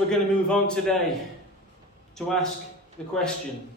we're going to move on today to ask the question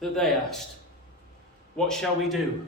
that they asked What shall we do?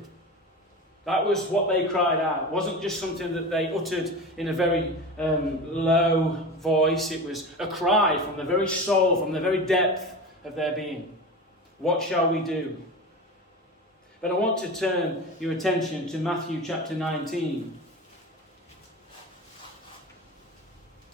That was what they cried out. It wasn't just something that they uttered in a very um, low voice, it was a cry from the very soul, from the very depth of their being. What shall we do? But I want to turn your attention to Matthew chapter 19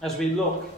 as we look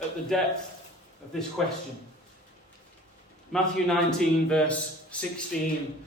at the depth of this question. Matthew 19, verse 16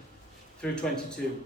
through 22.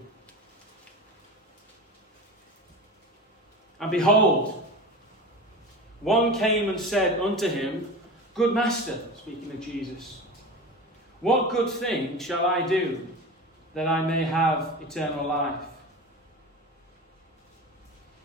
And behold, one came and said unto him, Good master, speaking of Jesus, what good thing shall I do that I may have eternal life?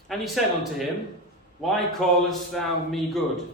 And he said unto him, Why callest thou me good?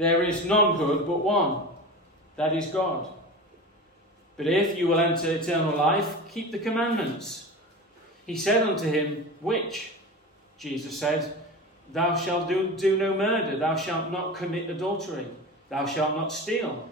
There is none good but one, that is God. But if you will enter eternal life, keep the commandments. He said unto him, Which? Jesus said, Thou shalt do, do no murder, thou shalt not commit adultery, thou shalt not steal,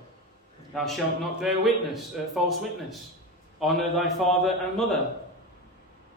thou shalt not bear witness, uh, false witness, honour thy father and mother,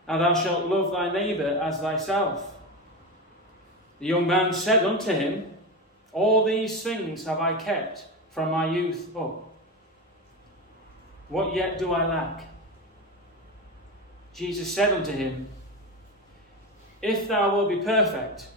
and thou shalt love thy neighbour as thyself. The young man said unto him, All these things have I kept from my youth up. What yet do I lack? Jesus said unto him, If thou wilt be perfect,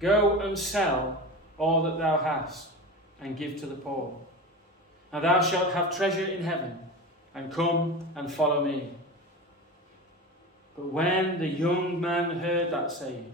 go and sell all that thou hast, and give to the poor. And thou shalt have treasure in heaven, and come and follow me. But when the young man heard that saying,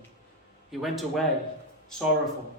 he went away sorrowful,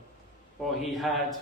for he had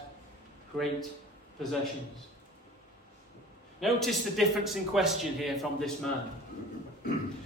great possessions. Notice the difference in question here from this man.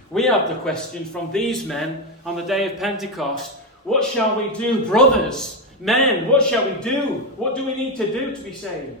We have the question from these men on the day of Pentecost What shall we do, brothers? Men, what shall we do? What do we need to do to be saved?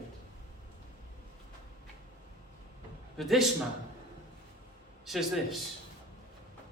But this man says this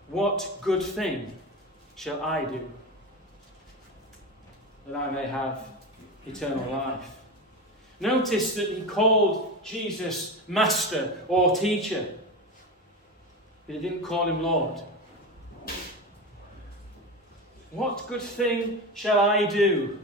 What good thing shall I do that I may have eternal life? Notice that he called Jesus Master or Teacher, but he didn't call him Lord. What good thing shall I do?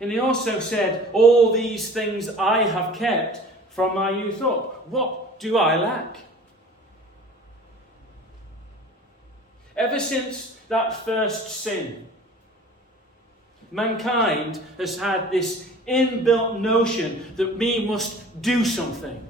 And he also said, All these things I have kept from my youth up. What do I lack? Ever since that first sin, mankind has had this inbuilt notion that we must do something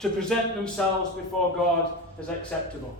to present themselves before God as acceptable.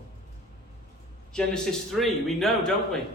Genesis 3, we know, don't we?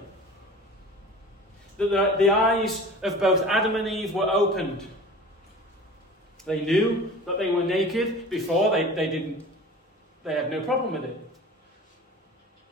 That the, the eyes of both Adam and Eve were opened. They knew that they were naked before, they, they didn't they had no problem with it.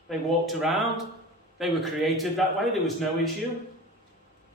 They walked around, they were created that way, there was no issue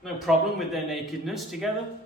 no problem with their nakedness together.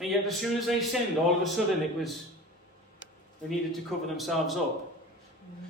And yet, as soon as they sinned, all of a sudden it was they needed to cover themselves up.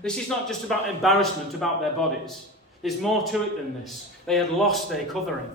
This is not just about embarrassment about their bodies, there's more to it than this. They had lost their covering.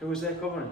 Who was their covering?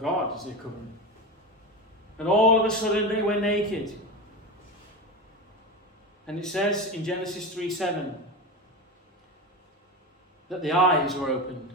God is their covering. And all of a sudden they were naked. And it says in Genesis 3 7 that the eyes were opened.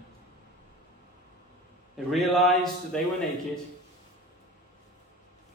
They realized that they were naked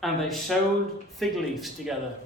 and they sewed fig leaves together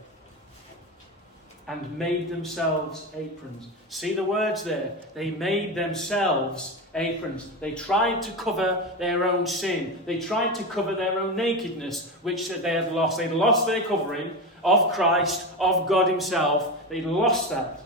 and made themselves aprons. See the words there? They made themselves aprons. They tried to cover their own sin. They tried to cover their own nakedness, which they had lost. They'd lost their covering of Christ, of God Himself. They'd lost that.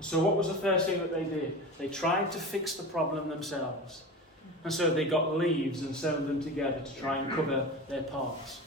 So, what was the first thing that they did? They tried to fix the problem themselves. And so they got leaves and sewn them together to try and cover their parts,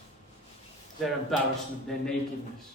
their embarrassment, their nakedness.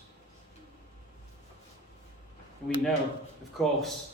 We know, of course,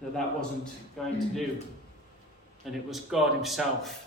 that that wasn't going to do. And it was God Himself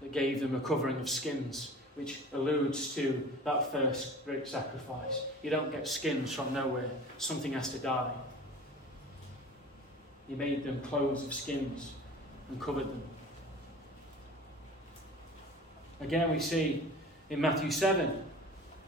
that gave them a covering of skins, which alludes to that first great sacrifice. You don't get skins from nowhere, something has to die. He made them clothes of skins and covered them. Again, we see in Matthew 7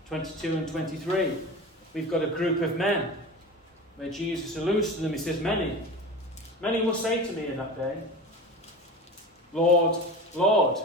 22 and 23, we've got a group of men where Jesus alludes to them. He says, Many, many will say to me in that day, Lord, Lord,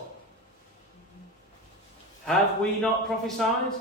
have we not prophesied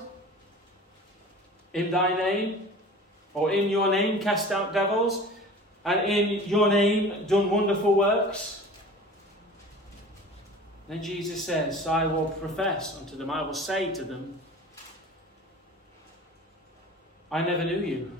in thy name, or in your name cast out devils, and in your name done wonderful works? Then Jesus says, I will profess unto them, I will say to them, I never knew you.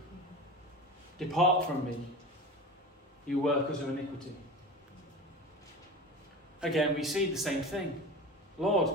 Depart from me, you workers of iniquity. Again, we see the same thing. Lord,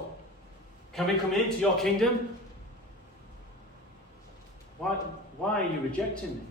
can we come into your kingdom? Why, why are you rejecting me?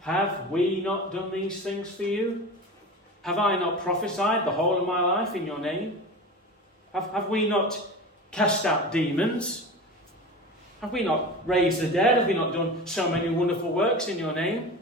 Have we not done these things for you? Have I not prophesied the whole of my life in your name? Have, have we not cast out demons? Have we not raised the dead? Have we not done so many wonderful works in your name?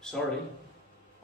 Sorry,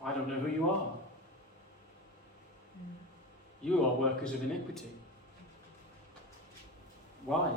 I don't know who you are. You are workers of iniquity. Why?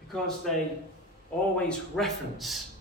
Because they always reference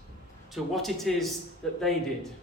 to what it is that they did.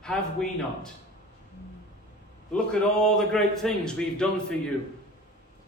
Have we not? Look at all the great things we've done for you.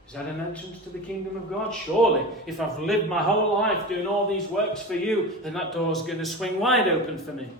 Is that an entrance to the kingdom of God? Surely, if I've lived my whole life doing all these works for you, then that door's going to swing wide open for me.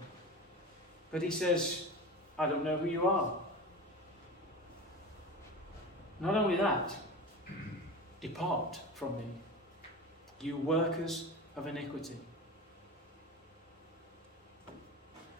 But he says, I don't know who you are. Not only that, depart from me, you workers of iniquity.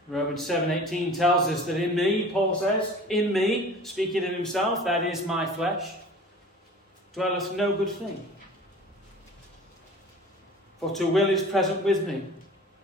Romans 7:18 tells us that in me, Paul says, in me, speaking of himself, that is my flesh, dwelleth no good thing. For to will is present with me,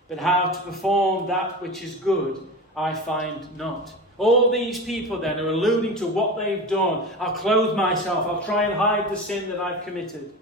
but how to perform that which is good I find not. All these people then are alluding to what they've done. I'll clothe myself, I'll try and hide the sin that I've committed.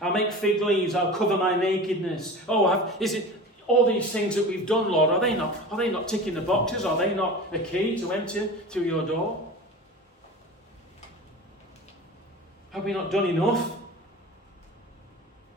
I'll make fig leaves, I'll cover my nakedness. Oh, have, is it all these things that we've done, Lord, are they not are they not ticking the boxes? Are they not a key to enter through your door? Have we not done enough?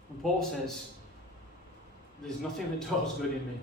And Paul says, There's nothing that does good in me.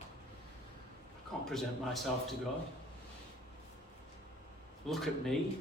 I can't present myself to God. Look at me.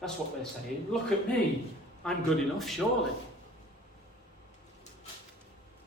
That's what they're saying. Look at me. I'm good enough, surely.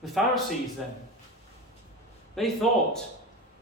The Pharisees, then, they thought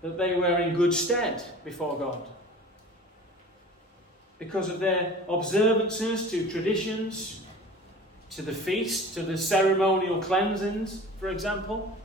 that they were in good stead before God because of their observances to traditions, to the feast, to the ceremonial cleansings, for example.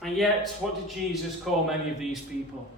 And yet, what did Jesus call many of these people?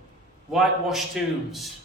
Whitewashed tombs.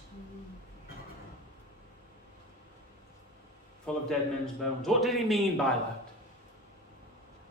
Full of dead men's bones. What did he mean by that?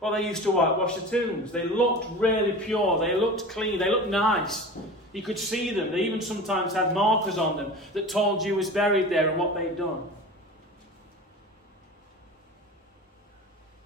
Well, they used to whitewash the tombs. They looked really pure. They looked clean. They looked nice. You could see them. They even sometimes had markers on them that told you was buried there and what they'd done.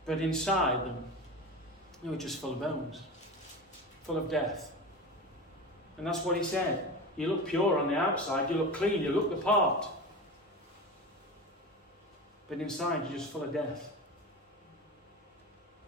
But inside them, they were just full of bones, full of death. And that's what he said. You look pure on the outside, you look clean, you look the part. But inside, you're just full of death.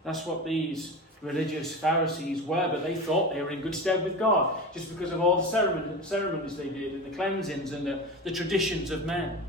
That's what these religious Pharisees were, but they thought they were in good stead with God just because of all the ceremonies they did and the cleansings and the, the traditions of men.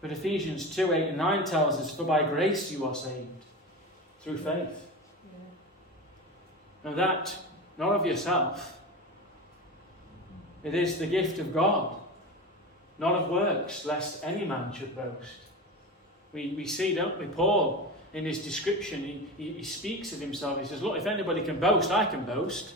But Ephesians 2 8 and 9 tells us, For by grace you are saved, through faith. Yeah. Now, that, not of yourself, it is the gift of God, not of works, lest any man should boast. We, we see, don't we? Paul, in his description, he, he, he speaks of himself. He says, Look, if anybody can boast, I can boast.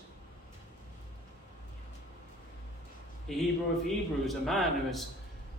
The Hebrew of Hebrews, a man who has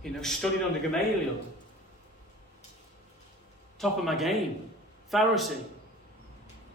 you know, studied under Gamaliel. Top of my game. Pharisee.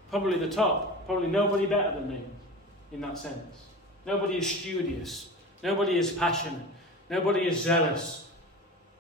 Probably the top. Probably nobody better than me in that sense. Nobody is studious. Nobody is passionate. Nobody is zealous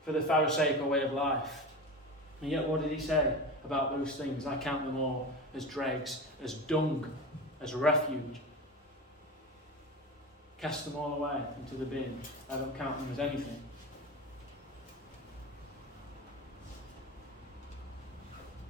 for the Pharisaical way of life. And yet, what did he say about those things? I count them all as dregs, as dung, as refuge. Cast them all away into the bin. I don't count them as anything.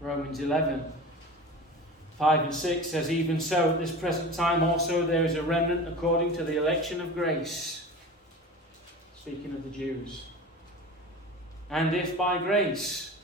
Romans 11, 5 and 6 says, Even so, at this present time also there is a remnant according to the election of grace. Speaking of the Jews. And if by grace,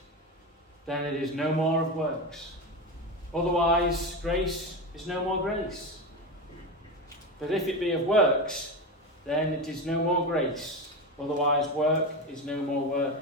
then it is no more of works. Otherwise, grace is no more grace. But if it be of works, then it is no more grace. Otherwise, work is no more work.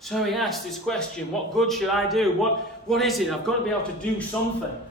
So he asked this question What good should I do? What, what is it? I've got to be able to do something.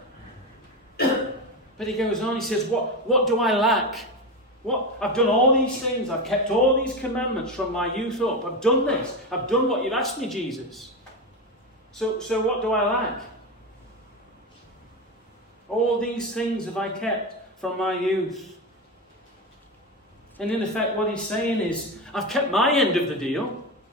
but he goes on, he says, What, what do I lack? What? I've done all these things. I've kept all these commandments from my youth up. I've done this. I've done what you've asked me, Jesus. So, so what do I lack? All these things have I kept from my youth. And in effect, what he's saying is, I've kept my end of the deal.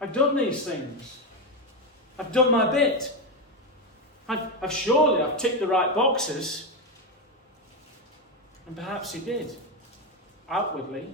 I've done these things. I've done my bit. I've, I've surely I've ticked the right boxes. And perhaps he did outwardly.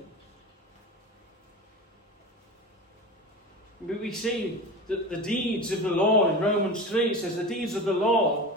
But we see that the deeds of the law in Romans 3 says, The deeds of the law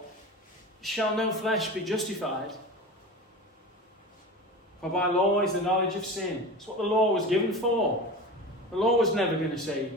shall no flesh be justified. For by law is the knowledge of sin. It's what the law was given for. The law was never going to save,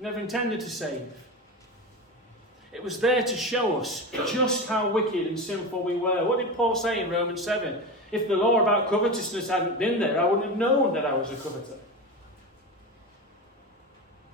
never intended to save. It was there to show us just how wicked and sinful we were. What did Paul say in Romans 7? If the law about covetousness hadn't been there, I wouldn't have known that I was a coveter.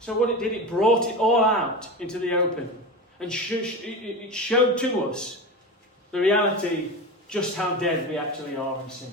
So, what it did, it brought it all out into the open and it showed to us the reality just how dead we actually are in sin.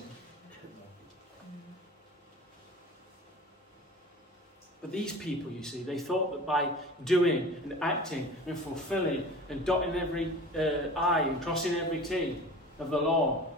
But these people, you see, they thought that by doing and acting and fulfilling and dotting every uh, I and crossing every T of the law,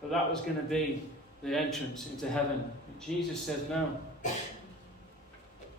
that that was going to be the entrance into heaven. But Jesus says no.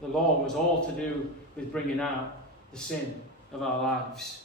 The law was all to do with bringing out the sin of our lives.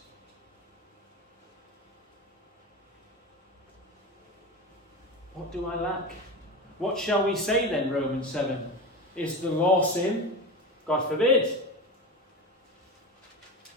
What do I lack? What shall we say then, Romans 7? Is the law sin? God forbid.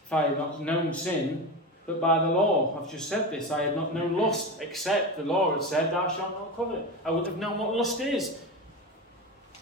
If I had not known sin, but by the law, I've just said this, I had not known lust, except the law had said, Thou shalt not covet. I wouldn't have known what lust is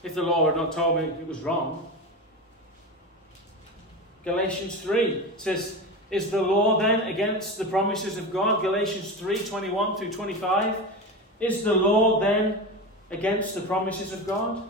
if the law had not told me it was wrong. Galatians 3 says, Is the law then against the promises of God? Galatians 3 21 through 25. Is the law then against the promises of God?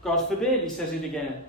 God forbid, he says it again.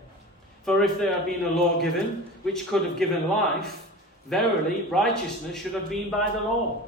For if there had been a law given which could have given life, verily righteousness should have been by the law.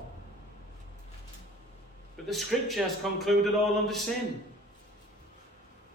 But the scripture has concluded all under sin,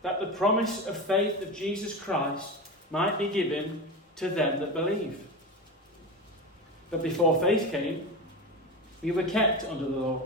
that the promise of faith of Jesus Christ might be given to them that believe. But before faith came, we were kept under the law,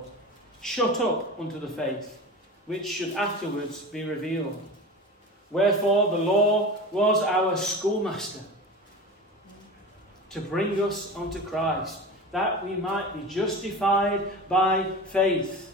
shut up unto the faith, which should afterwards be revealed. Wherefore the law was our schoolmaster to bring us unto Christ, that we might be justified by faith.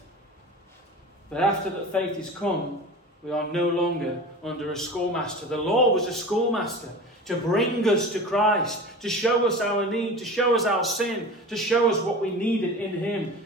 But after that faith is come, we are no longer under a schoolmaster. The law was a schoolmaster to bring us to Christ, to show us our need, to show us our sin, to show us what we needed in Him.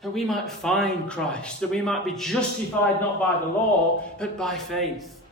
That we might find Christ, that we might be justified not by the law, but by faith.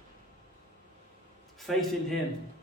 Faith in Him.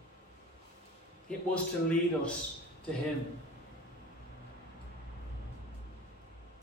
It was to lead us to Him.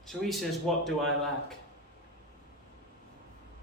So he says, What do I lack?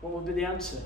What would be the answer?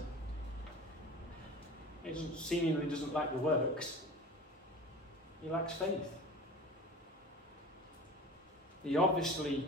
He seemingly doesn't lack the works. He lacks faith. He obviously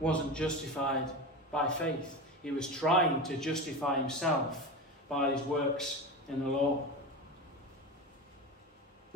wasn't justified by faith. He was trying to justify himself by his works in the law.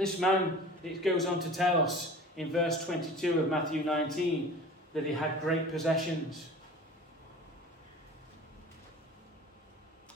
This man, it goes on to tell us in verse 22 of Matthew 19 that he had great possessions.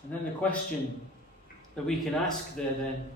And then the question that we can ask there then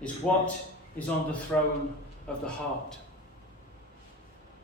is what is on the throne of the heart.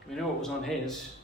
We know what was on his.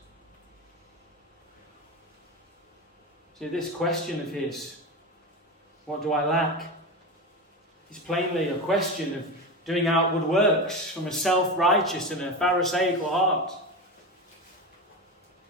See, this question of his, what do I lack? is plainly a question of doing outward works from a self righteous and a Pharisaical heart.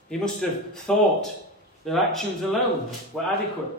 He must have thought that actions alone were adequate.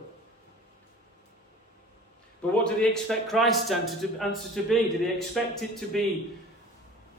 But what did he expect Christ's answer to, answer to be? Did he expect it to be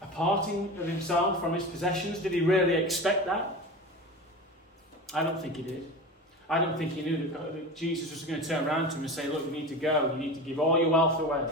a parting of himself from his possessions? Did he really expect that? I don't think he did. I don't think he knew that Jesus was going to turn around to him and say, Look, you need to go. You need to give all your wealth away.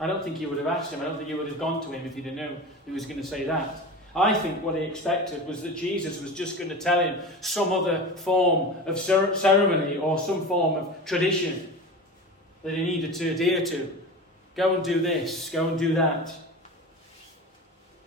I don't think he would have asked him. I don't think he would have gone to him if he'd have known he was going to say that. I think what he expected was that Jesus was just going to tell him some other form of ceremony or some form of tradition that he needed to adhere to. Go and do this, go and do that.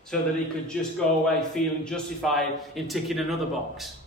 So that he could just go away feeling justified in ticking another box.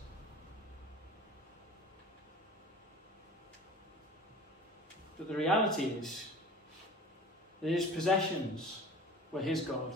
But the reality is that his possessions were his God.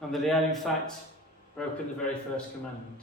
And that he had, in fact, broken the very first commandment.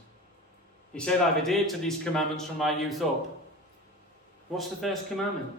He said, I've adhered to these commandments from my youth up. What's the first commandment?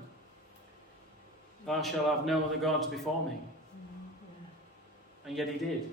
Thou shalt have no other gods before me. Mm-hmm. And yet he did.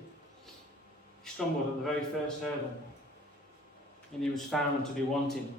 He stumbled at the very first hurdle. And he was found to be wanting.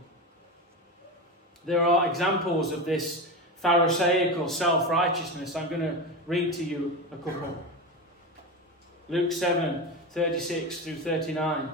There are examples of this Pharisaical self righteousness. I'm going to read to you a couple. Luke 7 36 through 39.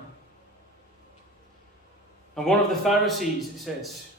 And one of the Pharisees, it says,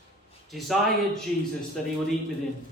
desired Jesus that he would eat with him.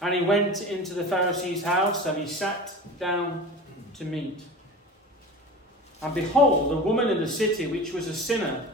And he went into the Pharisee's house and he sat down to meat. And behold, a woman in the city which was a sinner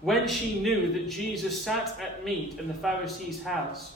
when she knew that Jesus sat at meat in the Pharisee's house,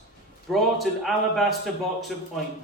brought an alabaster box of ointment,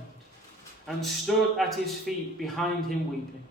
and stood at his feet behind him weeping,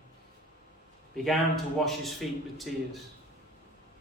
began to wash his feet with tears,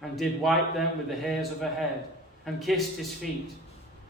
and did wipe them with the hairs of her head, and kissed his feet,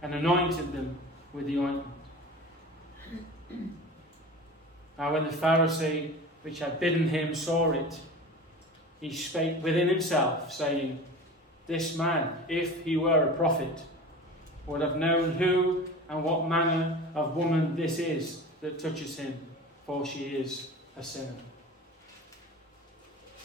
and anointed them with the ointment. Now, when the Pharisee which had bidden him saw it, he spake within himself, saying, this man, if he were a prophet, would have known who and what manner of woman this is that touches him, for she is a sinner.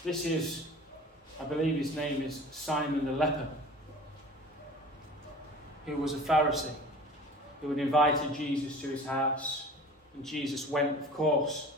This is, I believe his name is Simon the leper, who was a Pharisee, who had invited Jesus to his house. And Jesus went, of course,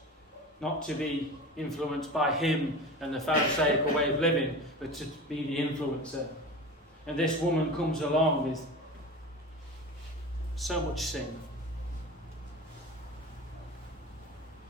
not to be influenced by him and the Pharisaical way of living, but to be the influencer. And this woman comes along with so much sin,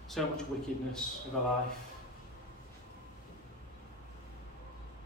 so much wickedness of her life.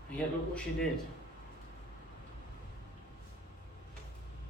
And yet, look what she did.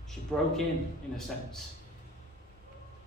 She broke in, in a sense.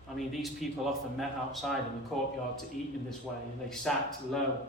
I mean, these people often met outside in the courtyard to eat in this way, and they sat low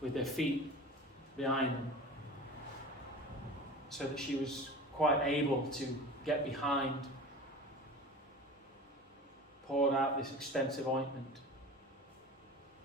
with their feet behind them, so that she was quite able to get behind. Poured out this expensive ointment,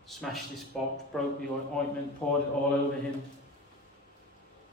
smashed this box, broke the ointment, poured it all over him,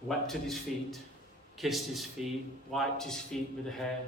wept at his feet, kissed his feet, wiped his feet with the hair.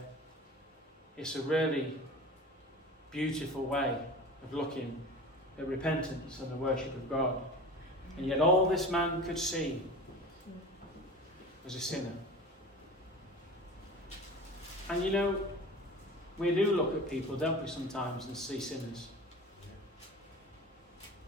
It's a really beautiful way of looking at repentance and the worship of God. And yet, all this man could see was a sinner. And you know, we do look at people, don't we, sometimes, and see sinners.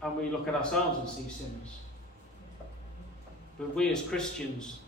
And we look at ourselves and see sinners. But we as Christians,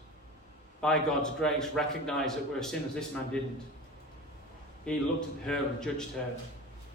by God's grace, recognize that we're sinners. This man didn't. He looked at her and judged her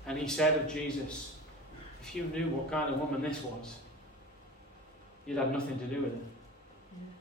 and he said of Jesus, If you knew what kind of woman this was, you'd have nothing to do with it.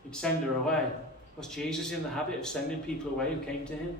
You'd send her away. Was Jesus in the habit of sending people away who came to him?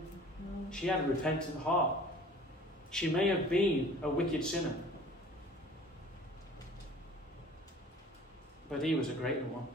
She had a repentant heart. She may have been a wicked sinner, but he was a greater one.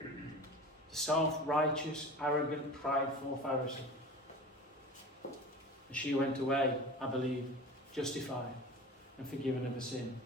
The self righteous, arrogant, prideful Pharisee. And she went away, I believe, justified and forgiven of a sin.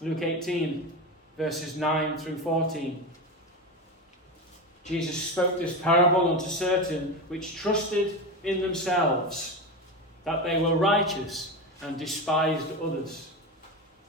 Luke 18, verses 9 through 14. Jesus spoke this parable unto certain which trusted in themselves that they were righteous and despised others.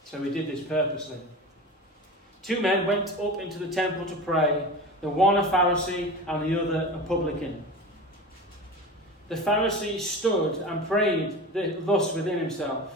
So he did this purposely. Two men went up into the temple to pray, the one a Pharisee and the other a publican. The Pharisee stood and prayed thus within himself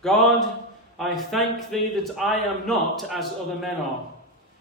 God, I thank thee that I am not as other men are,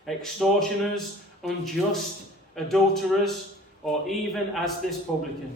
extortioners, unjust, adulterers, or even as this publican.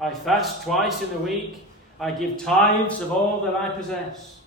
I fast twice in the week, I give tithes of all that I possess.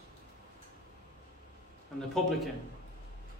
And the publican,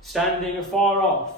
standing afar off,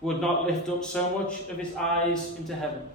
would not lift up so much of his eyes into heaven,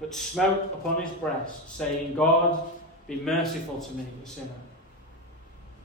but smote upon his breast, saying, God, be merciful to me, a sinner.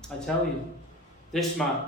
I tell you, this man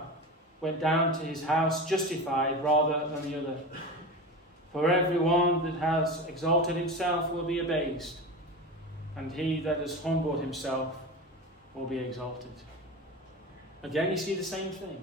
went down to his house justified rather than the other. For everyone that has exalted himself will be abased, and he that has humbled himself will be exalted. Again, you see the same thing.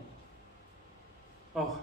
Oh,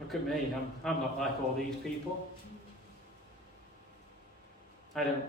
look at me. I'm, I'm not like all these people. I don't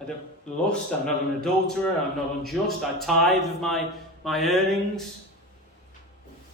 I don't lust, I'm not an adulterer, I'm not unjust, I tithe of my, my earnings,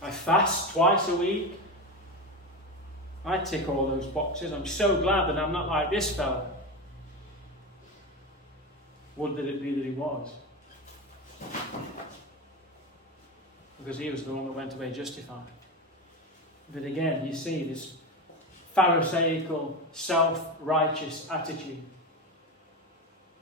I fast twice a week. I tick all those boxes. I'm so glad that I'm not like this fellow. Would that it be that he was. Because he was the one that went away justified. But again, you see this Pharisaical, self righteous attitude.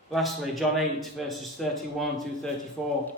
Lastly, John 8, verses 31 through 34.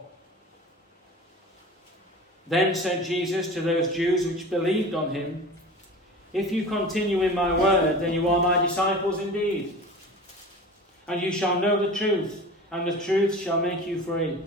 Then said Jesus to those Jews which believed on him, If you continue in my word, then you are my disciples indeed. And you shall know the truth, and the truth shall make you free.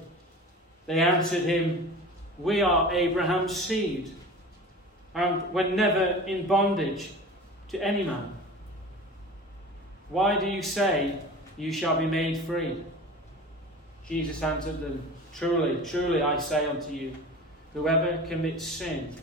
They answered him, We are Abraham's seed, and were never in bondage to any man. Why do you say, You shall be made free? Jesus answered them, Truly, truly, I say unto you, Whoever commits sin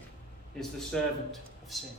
is the servant of sin.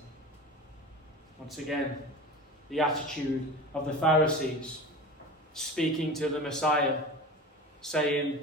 Once again, the attitude of the Pharisees speaking to the Messiah, saying,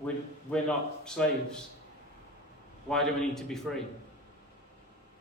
We're not slaves. Why do we need to be free?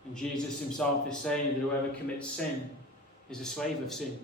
And Jesus himself is saying that whoever commits sin is a slave of sin.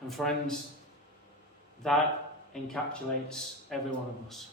And friends, that encapsulates every one of us.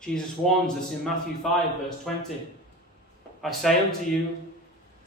Jesus warns us in Matthew 5, verse 20 I say unto you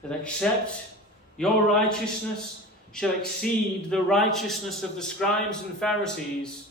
that except your righteousness shall exceed the righteousness of the scribes and Pharisees,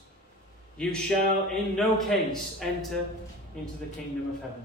you shall in no case enter into the kingdom of heaven.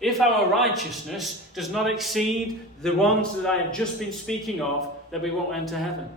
If our righteousness does not exceed the ones that I have just been speaking of, then we won't enter heaven.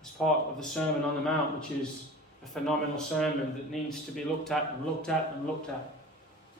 It's part of the Sermon on the Mount, which is a phenomenal sermon that needs to be looked at and looked at and looked at.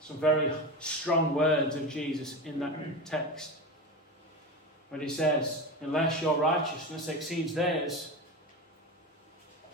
Some very strong words of Jesus in that text. When he says, Unless your righteousness exceeds theirs,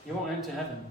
you won't enter heaven.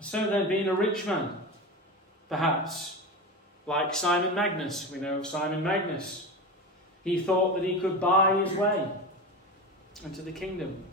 So then, being a rich man, perhaps, like Simon Magnus, we know of Simon Magnus, he thought that he could buy his way into the kingdom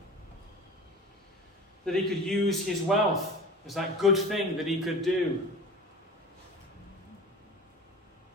that he could use his wealth as that good thing that he could do.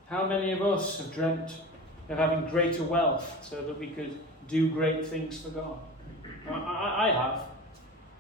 How many of us have dreamt of having greater wealth so that we could do great things for God? I, I, have.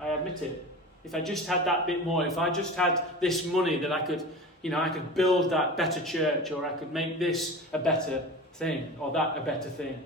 I admit it. If I just had that bit more, if I just had this money that I could, you know, I could build that better church, or I could make this a better thing, or that a better thing,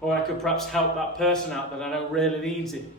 or I could perhaps help that person out that I know really needs it.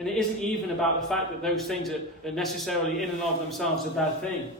And it isn't even about the fact that those things are, necessarily in and of themselves a bad thing.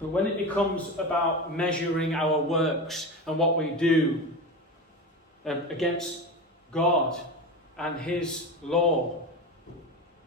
But when it becomes about measuring our works and what we do uh, against God and His law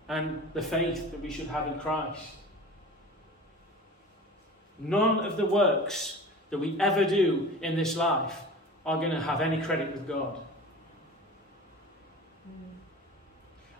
and the faith that we should have in Christ, None of the works that we ever do in this life are going to have any credit with God.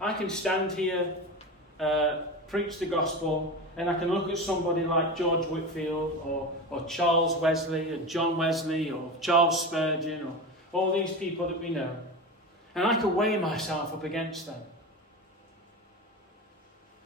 I can stand here, uh, preach the gospel, and I can look at somebody like George Whitefield or, or Charles Wesley or John Wesley or Charles Spurgeon or all these people that we know, and I can weigh myself up against them.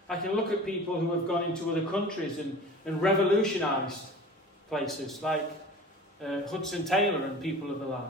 I can look at people who have gone into other countries and, and revolutionized places like uh, Hudson Taylor and people of the like.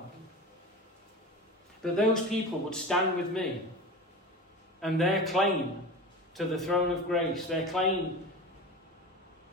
But those people would stand with me and their claim to the throne of grace, their claim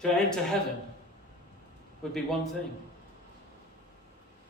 to enter heaven, would be one thing.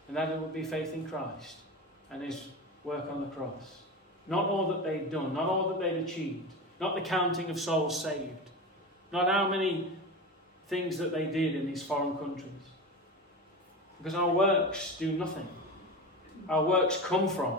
And that it would be faith in Christ and his work on the cross. Not all that they'd done, not all that they'd achieved, not the counting of souls saved, not how many things that they did in these foreign countries. Because our works do nothing. Our works come from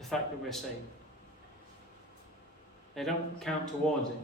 the fact that we're saved. They don't count towards it.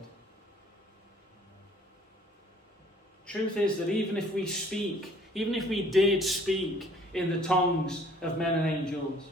Truth is that even if we speak, even if we did speak in the tongues of men and angels,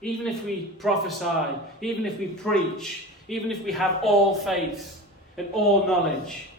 even if we prophesy, even if we preach, even if we have all faith and all knowledge,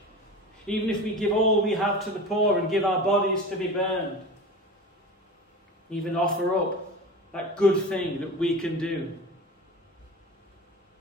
even if we give all we have to the poor and give our bodies to be burned, even offer up that good thing that we can do.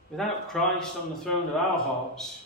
Without Christ on the throne of our hearts,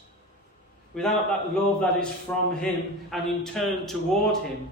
without that love that is from Him and in turn toward Him,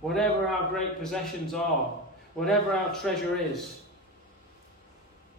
whatever our great possessions are, whatever our treasure is,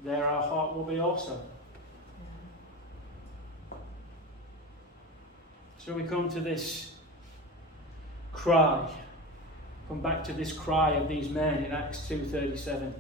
there our heart will be also. So we come to this cry. Come back to this cry of these men in Acts 2:37.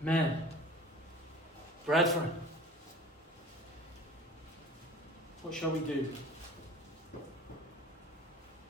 Men, brethren, what shall we do?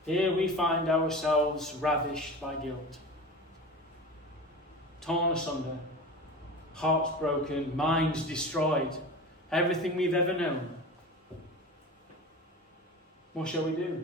Here we find ourselves ravished by guilt, torn asunder, hearts broken, minds destroyed, everything we've ever known what shall we do?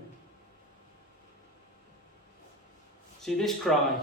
See, this cry,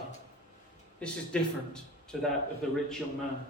this is different to that of the rich young man.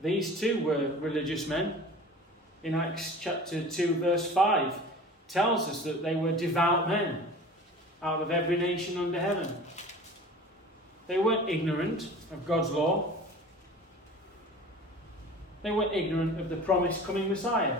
These two were religious men. In Acts chapter 2, verse 5, tells us that they were devout men out of every nation under heaven. They weren't ignorant of God's law. They weren't ignorant of the promised coming Messiah.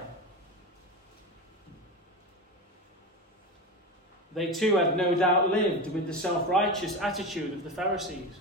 They too had no doubt lived with the self righteous attitude of the Pharisees.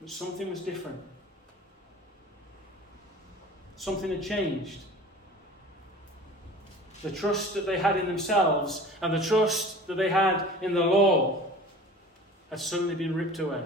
But something was different. Something had changed. The trust that they had in themselves and the trust that they had in the law had suddenly been ripped away.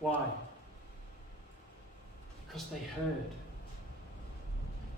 Why? Because they heard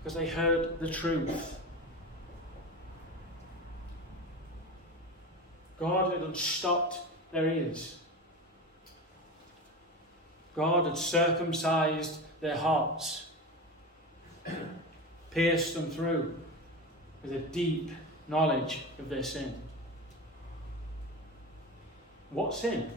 because they heard the truth. God had unstopped their ears. God had circumcised their hearts, pierced them through with a deep knowledge of their sin. What sin?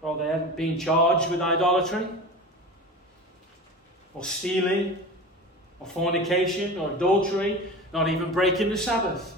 Well, they hadn't been charged with idolatry or stealing, or fornication, or adultery, not even breaking the Sabbath.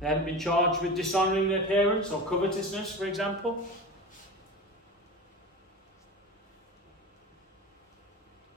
They hadn't been charged with dishonoring their parents or covetousness, for example.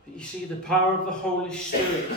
But you see, the power of the Holy Spirit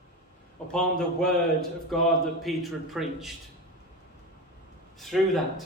upon the word of God that Peter had preached. Through that,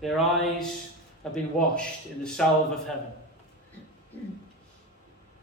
their eyes have been washed in the salve of heaven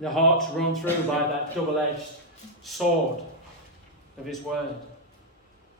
the hearts run through by that double edged sword of His Word.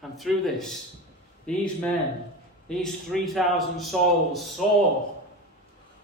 And through this, these men, these 3,000 souls, saw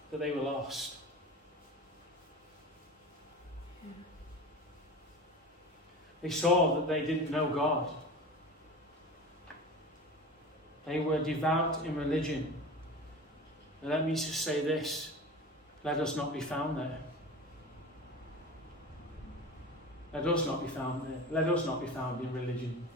that they were lost. They saw that they didn't know God. They were devout in religion. Let me just say this let us not be found there. Let us not be found there. Let us not be found in religion.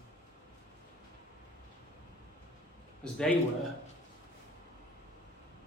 As they were,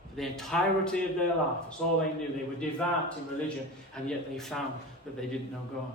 for the entirety of their life, that's all they knew. They were devout in religion, and yet they found that they didn't know God.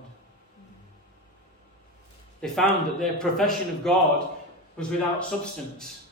They found that their profession of God was without substance.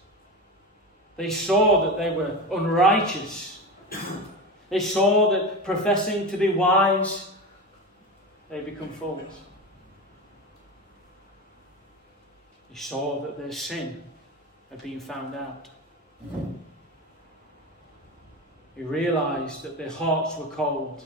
They saw that they were unrighteous. They saw that professing to be wise, they become fools. They saw that their sin had been found out. They realized that their hearts were cold,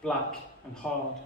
black, and hard.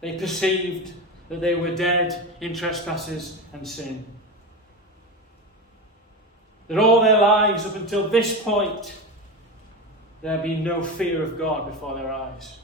They perceived that they were dead in trespasses and sin. That all their lives up until this point, there been no fear of God before their eyes.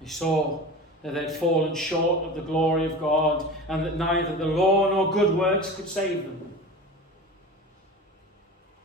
They saw that they had fallen short of the glory of God and that neither the law nor good works could save them.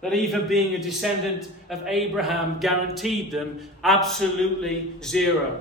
That even being a descendant of Abraham guaranteed them absolutely zero.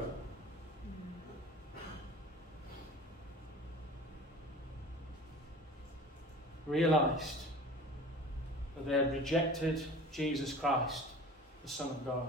Realized that they had rejected Jesus Christ, the Son of God.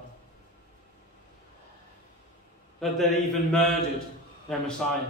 That they even murdered their Messiah.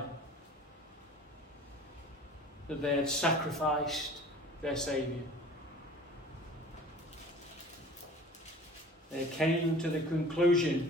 That they had sacrificed their Saviour. They came to the conclusion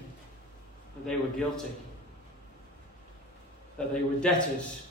that they were guilty, that they were debtors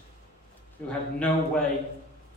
who had no way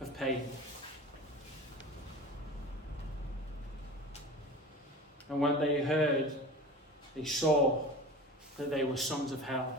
of paying. And when they heard, they saw that they were sons of hell.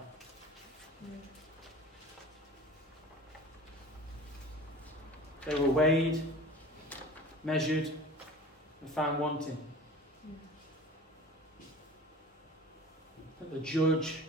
They were weighed, measured, and found wanting. That the judge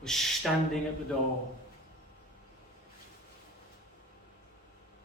was standing at the door.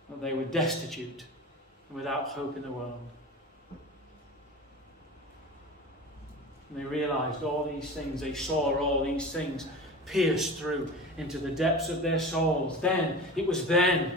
That they were destitute and without hope in the world. And they realized all these things, they saw all these things pierced through into the depths of their souls. Then, it was then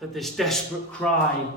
that this desperate cry,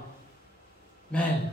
men,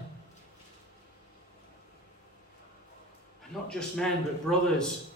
and not just men, but brothers,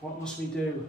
what must we do?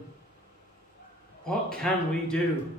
What can we do?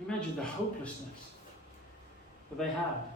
Imagine the hopelessness that they had.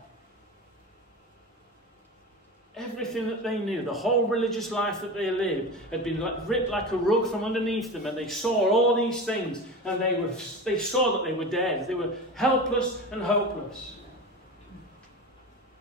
Everything that they knew, the whole religious life that they lived, had been ripped like a rug from underneath them, and they saw all these things, and they, were, they saw that they were dead. They were helpless and hopeless.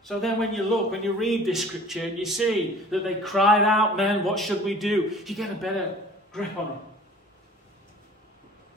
So then, when you look, when you read this scripture, and you see that they cried out, Man, what should we do? You get a better grip on it.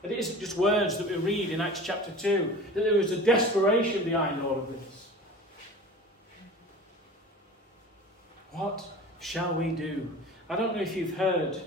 That it isn't just words that we read in Acts chapter 2, that there was a desperation behind all of this. What shall we do? I don't know if you've heard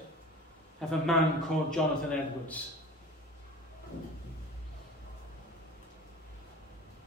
of a man called Jonathan Edwards.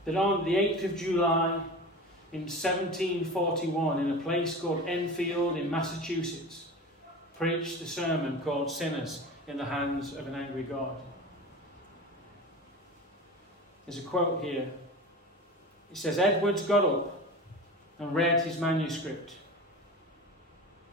That on the 8th of July in 1741, in a place called Enfield in Massachusetts, preached a sermon called Sinners in the Hands of an Angry God. There's a quote here. It says Edwards got up and read his manuscript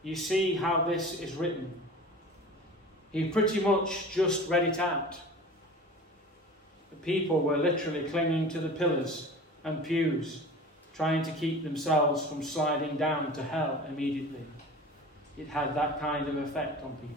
you see how this is written. He pretty much just read it out. The people were literally clinging to the pillars and pews, trying to keep themselves from sliding down to hell immediately. It had that kind of effect on people.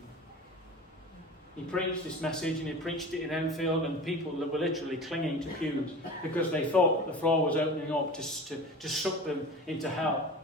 He preached this message and he preached it in Enfield, and people were literally clinging to pews because they thought the floor was opening up to, to, to suck them into hell.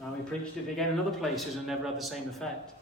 Now, we preached it again in other places and never had the same effect.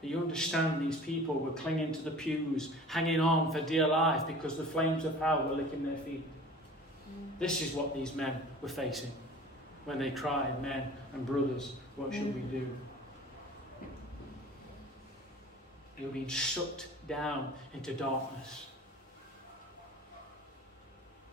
But you understand these people were clinging to the pews, hanging on for dear life because the flames of hell were licking their feet. This is what these men were facing when they cried, Men and brothers, what should we do? They were being sucked down into darkness.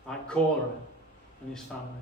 like Korah and his family.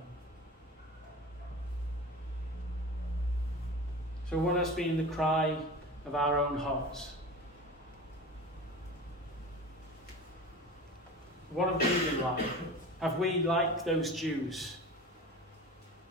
So, what has been the cry of our own hearts? What have we been like? Have we, like those Jews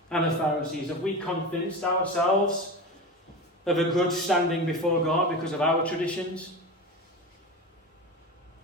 and the Pharisees, have we convinced ourselves of a good standing before God because of our traditions?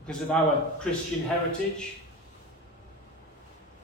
Because of our Christian heritage?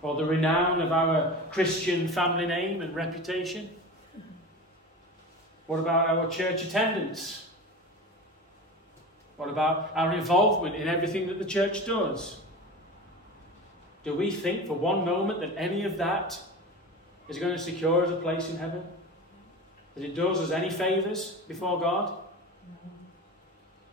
Or the renown of our Christian family name and reputation? What about our church attendance? What about our involvement in everything that the church does? Do we think for one moment that any of that is going to secure us a place in heaven? That it does us any favours before God?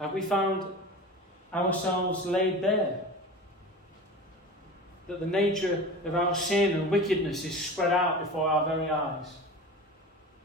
Have we found ourselves laid bare? That the nature of our sin and wickedness is spread out before our very eyes,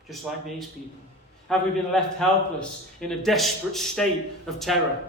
just like these people? Have we been left helpless in a desperate state of terror?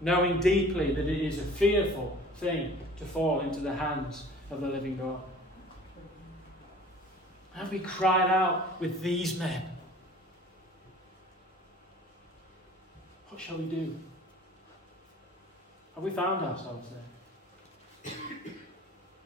knowing deeply that it is a fearful thing to fall into the hands of the living God. Have we cried out with these men? What shall we do? Have we found ourselves there?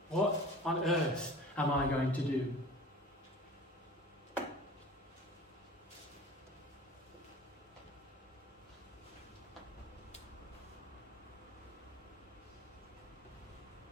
What on earth am I going to do?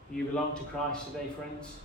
You belong to Christ today, friends.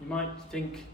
You might think,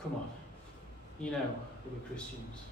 come on, you know we're Christians.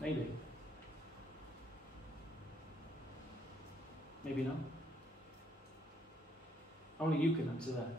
Maybe. Maybe not. Only you can answer that.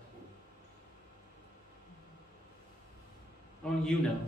Only you know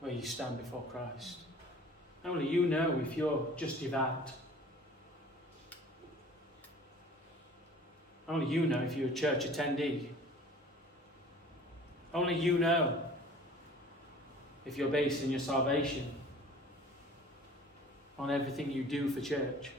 where you stand before Christ. Only you know if you're just devout. Only you know if you're a church attendee. Only you know if you're basing your salvation on everything you do for church.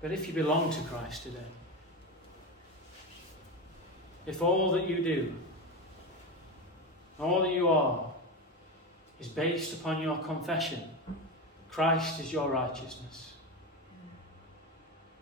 But if you belong to Christ today, if all that you do, all that you are, is based upon your confession, Christ is your righteousness.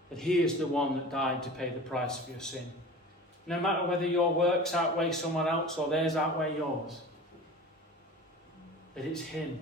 That He is the one that died to pay the price of your sin. No matter whether your works outweigh someone else or theirs outweigh yours, that it's Him.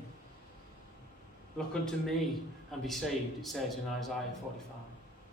Look unto me and be saved, it says in Isaiah 45.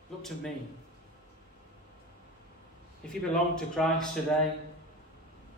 Look to me. If you belong to Christ today,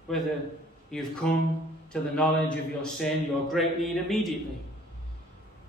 whether you've come to the knowledge of your sin, your great need immediately,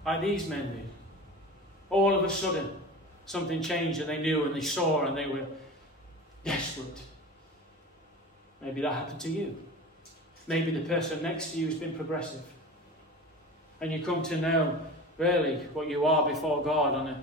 like these men did, all of a sudden something changed and they knew and they saw and they were desperate. Maybe that happened to you. Maybe the person next to you has been progressive. And you come to know really what you are before God on a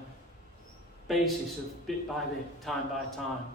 basis of bit by bit, time by time.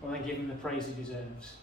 Well, then give him the praise he deserves.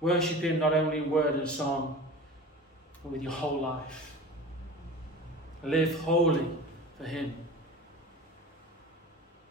Worship him not only in word and song, but with your whole life. Live holy for him.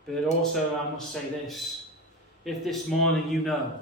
But also, I must say this. If this morning you know,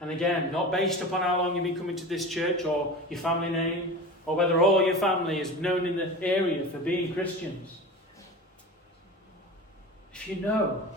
and again, not based upon how long you've been coming to this church or your family name, or whether all your family is known in the area for being Christians, if you know,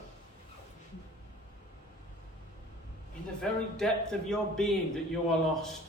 in the very depth of your being, that you are lost,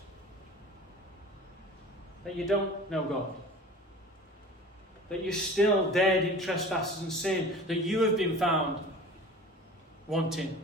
that you don't know God, that you're still dead in trespasses and sin, that you have been found wanting.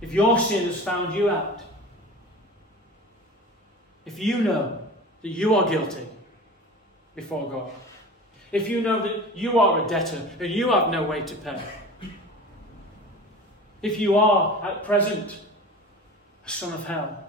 If your sin has found you out, if you know that you are guilty before God, if you know that you are a debtor and you have no way to pay, if you are at present a son of hell,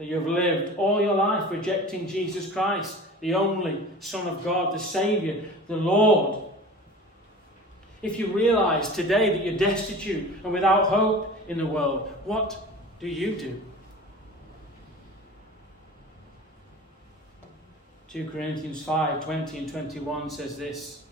that you have lived all your life rejecting Jesus Christ, the only Son of God, the Saviour, the Lord. If you realize today that you're destitute and without hope in the world, what do you do? 2 Corinthians 5 20 and 21 says this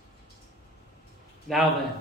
Now then,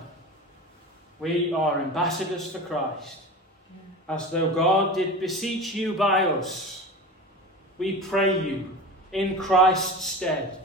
we are ambassadors for Christ, as though God did beseech you by us. We pray you, in Christ's stead,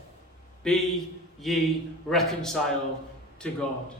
be ye reconciled to God.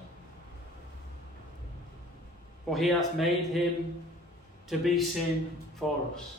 For he hath made him to be sin for us,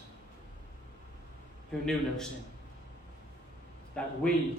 who knew no sin that we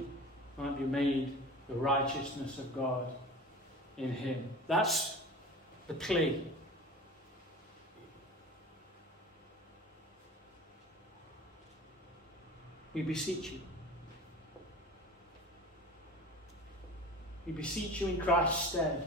might be made the righteousness of God in Him. That's the plea. We beseech you. We beseech you in Christ's stead.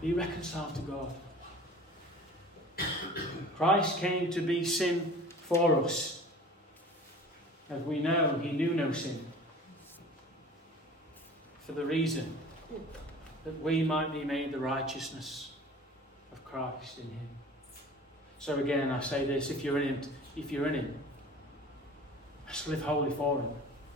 Be reconciled to God. Christ came to be sin for us as we know, he knew no sin. For the reason that we might be made the righteousness of Christ in him. So again, I say this: if you're in him, if you're in him, let's live holy for him.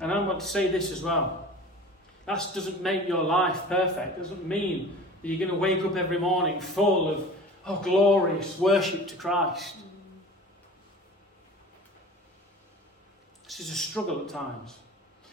And I want to say this as well. That doesn't make your life perfect. It Doesn't mean that you're going to wake up every morning full of oh, glorious worship to Christ. This is a struggle at times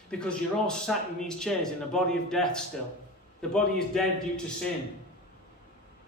because you're all sat in these chairs in the body of death still. The body is dead due to sin.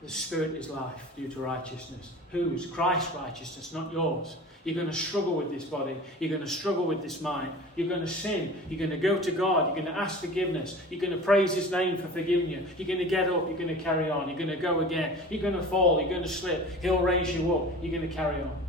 The spirit is life due to righteousness. Whose? Christ's righteousness, not yours. You're going to struggle with this body. You're going to struggle with this mind. You're going to sin. You're going to go to God. You're going to ask forgiveness. You're going to praise His name for forgiving you. You're going to get up. You're going to carry on. You're going to go again. You're going to fall. You're going to slip. He'll raise you up. You're going to carry on.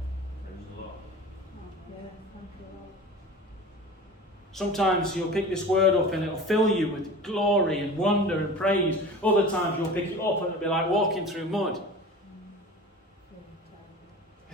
Sometimes you'll pick this word up and it'll fill you with glory and wonder and praise. Other times you'll pick it up and it'll be like walking through mud.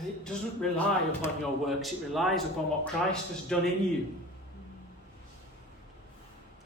It doesn't rely upon your works, it relies upon what Christ has done in you.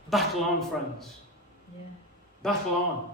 Battle on, friends. Battle on.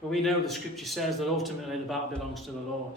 But we know the scripture says that ultimately the battle belongs to the Lord.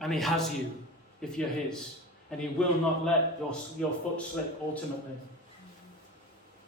And He has you if you're His and He will not let your, your foot slip ultimately.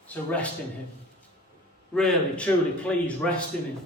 So rest in Him. Really, truly, please rest in Him.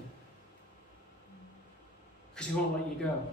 Because He won't let you go.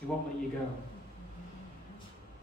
He won't let you go.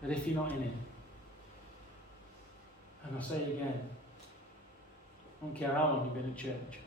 But if you're not in Him, and I'll say again, I don't care how long you've been at church,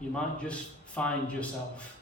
you might just find yourself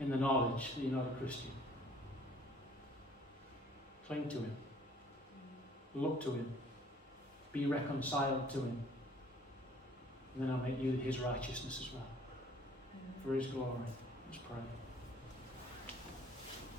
in the knowledge that you're not a Christian. Cling to Him. Look to Him. Be reconciled to Him. And then I'll make you His righteousness as well. For His glory. Let's pray.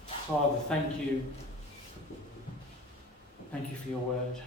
Father, thank you. Thank you for your word.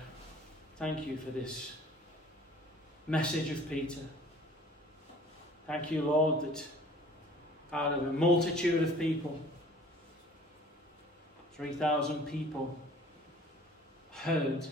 Thank you for this message of Peter. Thank you, Lord, that out of a multitude of people. 3,000 people heard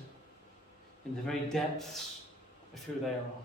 in the very depths of who they are.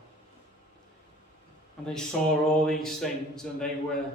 And they saw all these things and they were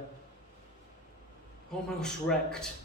almost wrecked.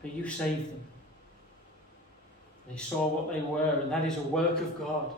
But you saved them. They saw what they were, and that is a work of God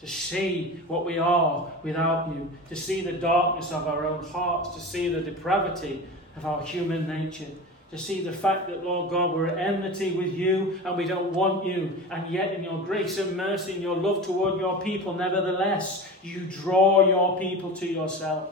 to see what we are without you, to see the darkness of our own hearts, to see the depravity of our human nature, to see the fact that, Lord God, we're at enmity with you and we don't want you, and yet in your grace and mercy and your love toward your people, nevertheless, you draw your people to yourself.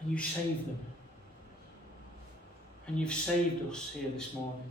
And you save them. And you've saved us here this morning.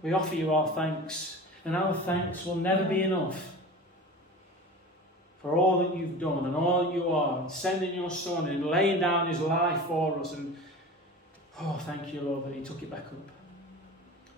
We offer you our thanks and our thanks will never be enough for all that you've done and all that you are, sending your Son and laying down his life for us. And oh, thank you, Lord, that he took it back up.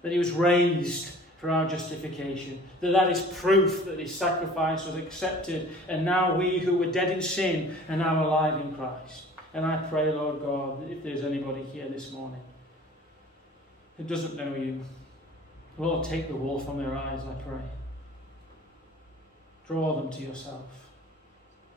That he was raised for our justification. That that is proof that his sacrifice was accepted, and now we who were dead in sin are now alive in Christ. And I pray, Lord God, if there's anybody here this morning who doesn't know you, Lord, take the wool from their eyes, I pray. Draw them to yourself.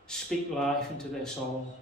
Speak life into their soul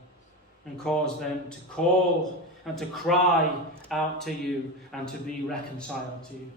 and cause them to call and to cry out to you and to be reconciled to you.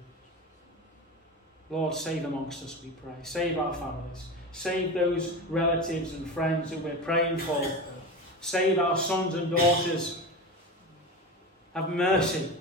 Lord, save amongst us, we pray. Save our families. Save those relatives and friends that we're praying for. Save our sons and daughters. Have mercy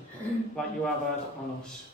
like you have had on us.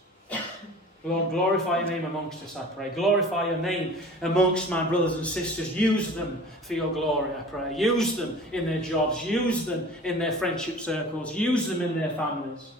Lord, glorify your name amongst us, I pray. Glorify your name amongst my brothers and sisters. Use them for your glory, I pray. Use them in their jobs. Use them in their friendship circles. Use them in their families.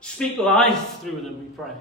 Speak life through them, we pray.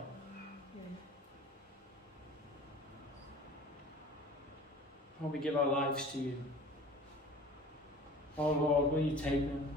Lord, we give our lives to you. Oh Lord, will you take them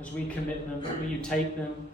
as we commit them? Will you take them?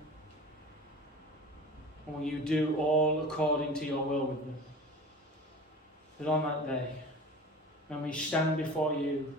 And will you do all according to your will with them? That on that day, when we stand before you,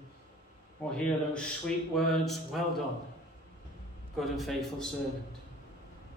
we'll hear those sweet words, Well done, good and faithful servant.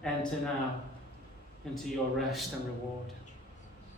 Enter now into your rest and reward.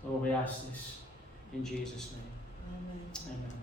Lord, we ask this in Jesus' name. Amen.